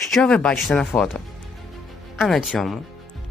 Що ви бачите на фото? А на цьому?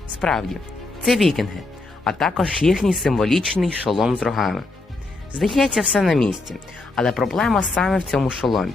Справді, це вікінги, а також їхній символічний шолом з рогами. Здається, все на місці, але проблема саме в цьому шоломі.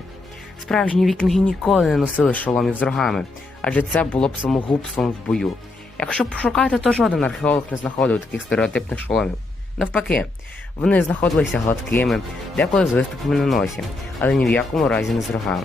Справжні вікінги ніколи не носили шоломів з рогами, адже це було б самогубством в бою. Якщо пошукати, то жоден археолог не знаходив таких стереотипних шоломів. Навпаки, вони знаходилися гладкими, деколи з виступами на носі, але ні в якому разі не з рогами.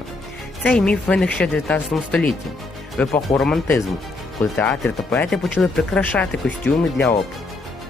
Цей міф виник ще в 19 столітті, в епоху романтизму, коли театри та поети почали прикрашати костюми для опер.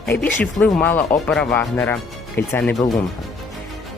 Найбільший вплив мала опера Вагнера Кільця Небелунга,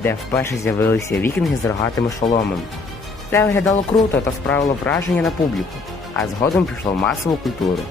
де вперше з'явилися вікінги з рогатими шоломами. Це виглядало круто та справило враження на публіку, а згодом пішло в масову культуру.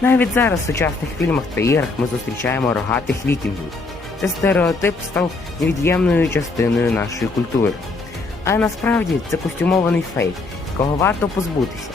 Навіть зараз в сучасних фільмах та іграх ми зустрічаємо рогатих вікінгів. Цей стереотип став невід'ємною частиною нашої культури. Але насправді це костюмований фейк, якого варто позбутися.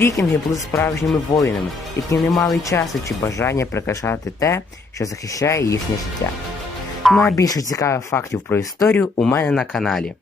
Вікінги були справжніми воїнами, які не мали часу чи бажання прикрашати те, що захищає їхнє життя. Ну а більше цікавих фактів про історію у мене на каналі.